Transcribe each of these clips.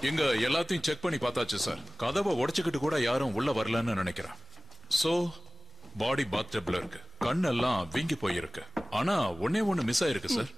எங்க எல்லாத்தையும் செக் பண்ணி பார்த்தாச்சு சார். கதவை உடைச்சுக்கிட்டு கூட யாரும் உள்ள வரலன்னு நினைக்கிறேன். சோ பாடி பாத்டப்ல இருக்கு. கண்ணெல்லாம் வீங்கி போயிருக்கு. ஆனா ஒன்னே ஒண்ணு மிஸ் ஆயிருக்கு சார்.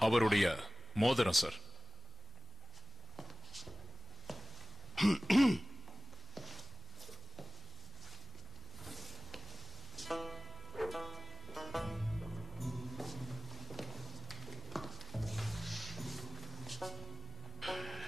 அவருடைய மோதிரம் சார்.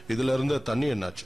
இதுல இருந்த தண்ணி என்னாச்சு?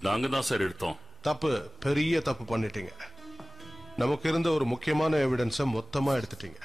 நாங்க தான் சார் எடுத்தோம். தப்பு பெரிய தப்பு பண்ணிட்டீங்க. நமக்கு இருந்த ஒரு முக்கியமான எவிடன்ஸ மொத்தமா எடுத்துட்டீங்க.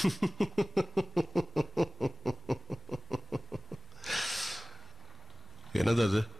என்னது அது?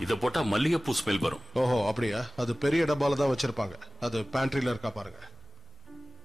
இத போட்டா மல்லிகைப்பூ ஸ்மெல் வரும். ஓஹோ அப்படியா? அது பெரிய டப்பால தான் வச்சிருப்பாங்க. அது பேண்ட்ரில இருக்கா பாருங்க.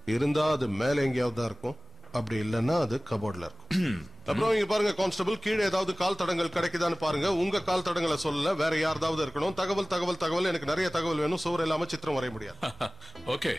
இருந்தா அது மேல எங்கேயாவது தான் இருக்கும். அப்படி இல்லைன்னா அது கபோர்ட்ல இருக்கும். அப்புறம் இங்க பாருங்க கான்ஸ்டபிள் கீழே ஏதாவது கால் தடங்கள் கிடைக்குதான்னு பாருங்க. உங்க கால் தடங்களை சொல்லல வேற யாராவது இருக்கணும். தகவல் தகவல் தகவல். எனக்கு நிறைய தகவல் வேணும். சுவர் இல்லாம சித்திரம் வரைய முடியாது. ஓகே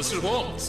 ம் மிஸ்டர் ஹோம்ஸ்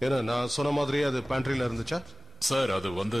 ஏன்னா நான் சொன்ன மாதிரியே அது பேண்ட்ரில இருந்துச்சா? சார் அது வந்து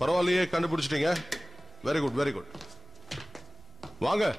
பரவாயில்லையே கண்டுபிடிச்சிட்டீங்க. வெரி குட் வெரி குட் வாங்க.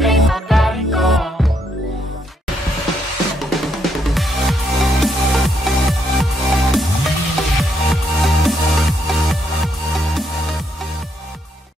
Go.